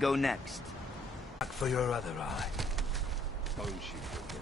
go next? Back for your other eye. Don't you forget.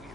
We're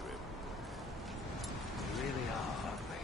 We really are, aren't we?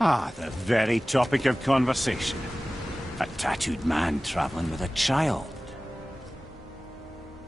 Ah, the very topic of conversation. A tattooed man traveling with a child.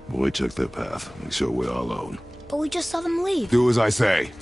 Boy, check their path. Make sure we're all alone. But we just saw them leave. Do as I say.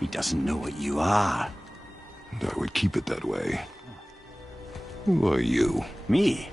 He doesn't know what you are. And I would keep it that way. Who are you? Me?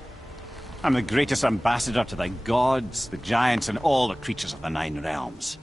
I'm the greatest ambassador to the gods, the giants, and all the creatures of the Nine Realms.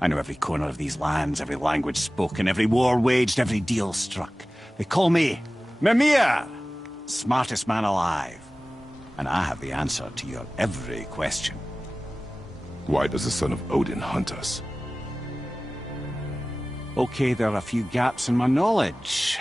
I know every corner of these lands, every language spoken, every war waged, every deal struck. They call me Mimir, smartest man alive. And I have the answer to your every question. Why does the son of Odin hunt us? Okay, there are a few gaps in my knowledge.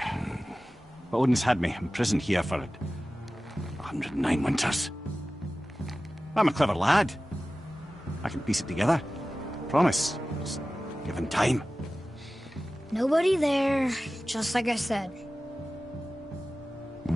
But Odin's had me imprisoned here for 109 winters. I'm a clever lad. I can piece it together. Promise. Just given time. Nobody there, just like I said.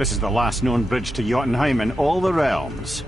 This is the last known bridge to Jotunheim in all the realms.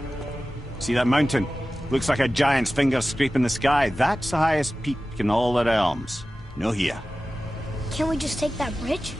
See that mountain? Looks like a giant's finger scraping the sky. That's the highest peak in all the realms. No here. Can't we just take that bridge?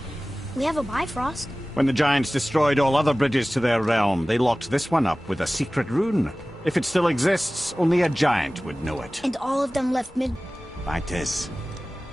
We have a Bifrost. When the giants destroyed all other bridges to their realm, they locked this one up with a secret rune. If it still exists, only a giant would know it. And all of them left mid... Fact is,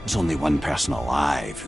there's only one person alive.